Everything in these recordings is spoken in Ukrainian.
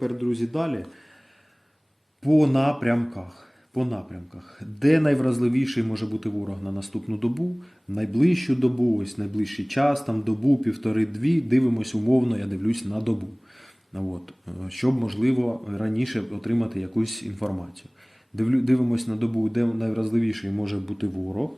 Тепер, друзі, далі по напрямках. По напрямках, де найвразливіший може бути ворог на наступну добу, найближчу добу, ось найближчий час, там добу, півтори-дві, дивимось умовно, я дивлюсь на добу. От, щоб можливо раніше отримати якусь інформацію. Дивлю, дивимось на добу, де найвразливіший може бути ворог.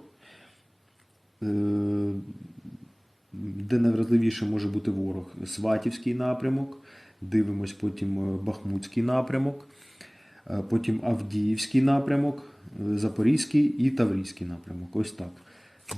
Е, де найвразливіше може бути ворог Сватівський напрямок, дивимось потім е, Бахмутський напрямок, е, потім Авдіївський напрямок, е, Запорізький і Таврійський напрямок. Ось так.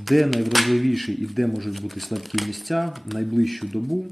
Де найвразливіші і де можуть бути слабкі місця найближчу добу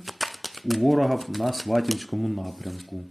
у ворога на Сватівському напрямку.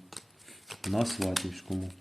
На Сватівському.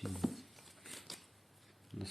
Сім. На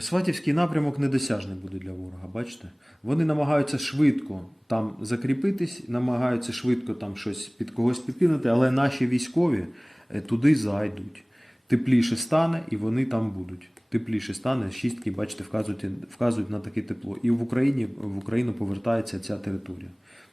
Сватівський напрямок недосяжний буде для ворога, бачите? Вони намагаються швидко там закріпитись, намагаються швидко там щось під когось підкинути, але наші військові е, туди зайдуть. Тепліше стане і вони там будуть. Тепліше стане, шістки, бачите, вказують, вказують на таке тепло. І в Україні в Україну повертається ця територія.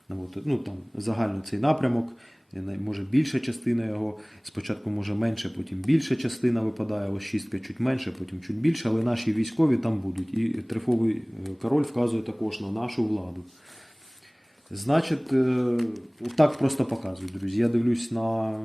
Ну, ну там загально цей напрямок, може більша частина його. Спочатку може менше, потім більша частина випадає. Ось шістка чуть менше, потім чуть більше, але наші військові там будуть. І трифовий е, король вказує також на нашу владу. Значить, е, так просто показують, друзі. Я дивлюсь на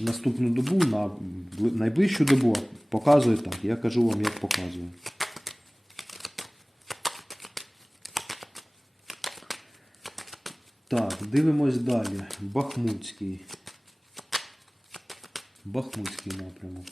наступну добу, на найближчу добу, а показує так. Я кажу вам, як показує. Так, дивимось далі. Бахмутський. Бахмутський напрямок.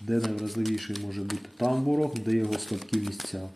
Де найвразливіший може бути там ворог, де його слабкі місця.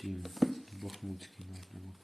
Сім. Бахмутський напрямок.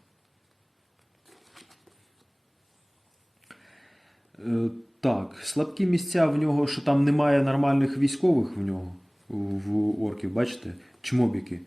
Е, Так, слабкі місця в нього, що там немає нормальних військових в нього, в орків, бачите, чмобіки.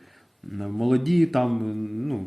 Молоді, там, ну,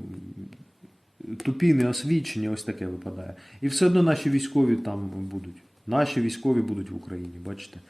тупі, неосвічені, ось таке випадає. І все одно наші військові там будуть. Наші військові будуть в Україні, бачите.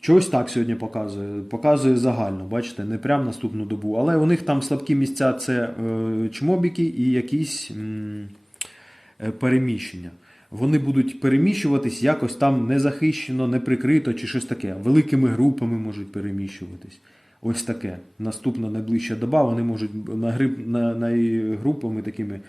Чогось так сьогодні показує. Показує загально, бачите, не прям наступну добу. Але у них там слабкі місця це е, чмобіки і якісь е, переміщення. Вони будуть переміщуватись якось там незахищено, не прикрито чи щось таке. Великими групами можуть переміщуватись. Ось таке. Наступна найближча доба, вони можуть на, грип, на, на групами такими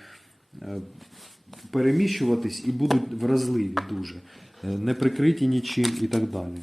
е, переміщуватись і будуть вразливі дуже. Е, Не прикриті нічим і так далі.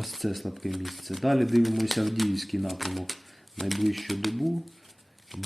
Ось це слабке місце. Далі дивимося Авдіївський напрямок найближчу добу,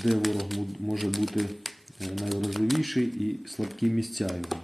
де ворог може бути е, найвразливіший і слабкі місця його.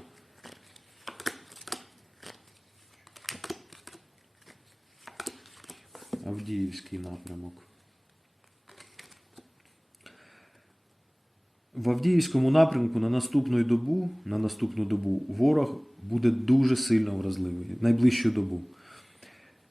Авдіївський напрямок. В Авдіївському напрямку на наступну добу, на наступну добу ворог буде дуже сильно вразливий. Найближчу добу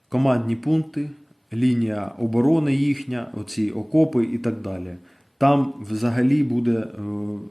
командні пункти, лінія оборони їхня, оці окопи і так далі. Там взагалі буде, е,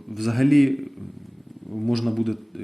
взагалі е, можна буде, е,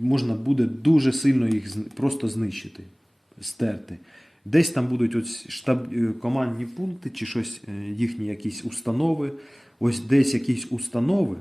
можна буде дуже сильно їх просто знищити, стерти. Десь там будуть ось штаб, командні пункти чи щось, їхні якісь установи. Ось десь якісь установи,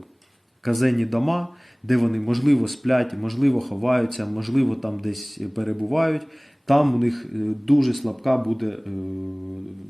казенні дома, де вони можливо сплять, можливо ховаються, можливо там десь перебувають. Там у них дуже слабка буде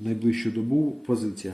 найближчу добу позиція.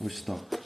Ось так.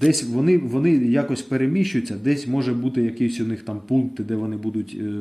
Десь вони, вони якось переміщуються, десь може бути якісь у них там пункти, де вони будуть е,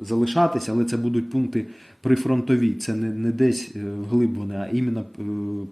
залишатися, але це будуть пункти прифронтові. Це не, не десь е, вглиб вони, а іменно е,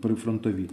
прифронтові.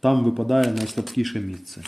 Там випадає найслабкіше місце.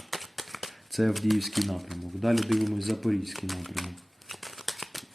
Це Авдіївський напрямок. Далі дивимось Запорізький напрямок.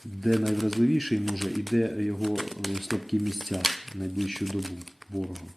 Де найвразливіший може і де його е, слабкі місця найближчу добу ворога.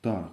Так.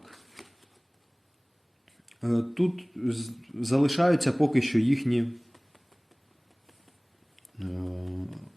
Е, Тут залишаються поки що їхні е,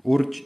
орч,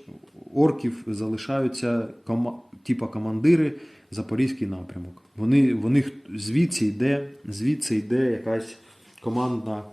орків залишаються кома, типа командири, Запорізький напрямок. Вони, вони звідси йде, звідси йде якась командна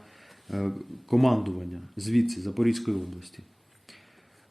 е, командування, звідси, Запорізької області.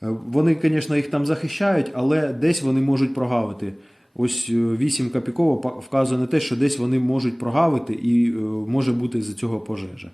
Вони, звісно, їх там захищають, але десь вони можуть прогавити. Ось е, вісім Капікова па- вказує на те, що десь вони можуть прогавити і е, може бути з цього пожежа.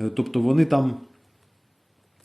Е, Тобто вони там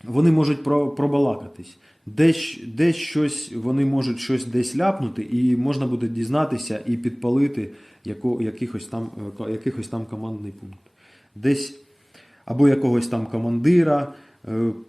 вони можуть пробалакатись. Десь, десь щось, вони можуть щось десь ляпнути, і можна буде дізнатися і підпалити яко, якихось, там, якихось там командний пункт. Десь або якогось там командира,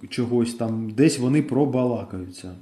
чогось там, десь вони пробалакаються,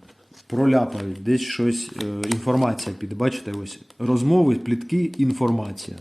проляпають, десь щось, е, інформація піде. Бачите, ось розмови, плітки, інформація.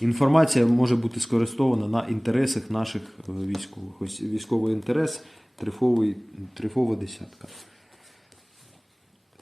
Інформація може бути скористована на інтересах наших е, військових. Ось військовий інтерес, трифовий, трифова десятка.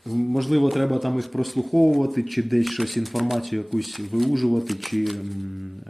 Можливо, треба там їх прослуховувати, чи десь щось інформацію якусь виужувати, чи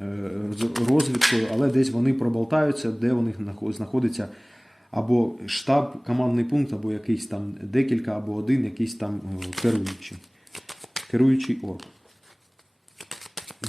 е, розвідкою, але десь вони проболтаються, де у них знаходиться або штаб, командний пункт, або якийсь там декілька, або один якийсь там е, керуючий. Керуючий орг.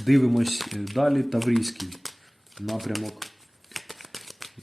Дивимось е, далі. Таврійський напрямок.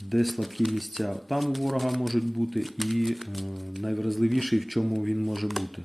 Де слабкі місця там у ворога можуть бути, і е, найвразливіший, в чому він може бути.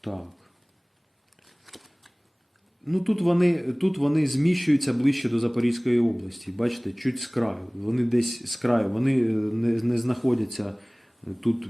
Так. Ну тут вони, тут вони зміщуються ближче до Запорізької області. Бачите, чуть з краю. Вони десь з краю, вони е, не, не знаходяться тут, е,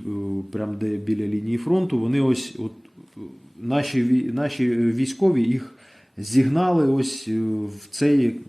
прям де біля лінії фронту. Вони ось от, е, наші, наші е, військові їх зігнали ось е, в цей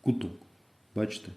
куток. Бачите?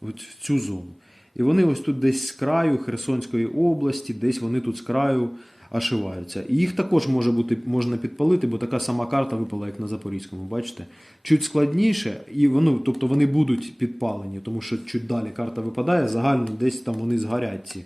От в цю зону. І вони ось тут десь з краю Херсонської області, десь вони тут з краю ошиваються. І їх також може бути, можна підпалити, бо така сама карта випала, як на Запорізькому. Бачите? Чуть складніше, і воно, тобто вони будуть підпалені, тому що чуть далі карта випадає, загально десь там вони згорять ці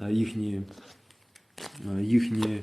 е, їхні, е, їхні е,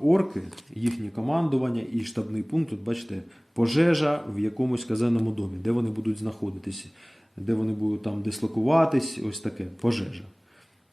орки, їхнє командування і штабний пункт. Тут бачите, пожежа в якомусь казенному домі, де вони будуть знаходитися, де вони будуть там дислокуватись, ось таке пожежа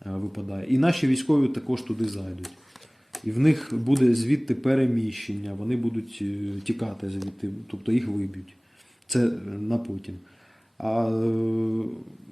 е, випадає. І наші військові також туди зайдуть. І в них буде звідти переміщення, вони будуть е, тікати звідти, тобто їх виб'ють. Це е, на потім. А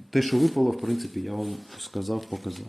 те, що випало, в принципі, я вам сказав, показав.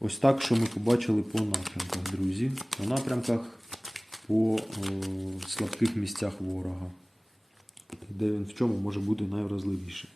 Ось так, що ми побачили по напрямках, друзі. По напрямках по е, слабких місцях ворога. Де він в чому може бути найвразливіше.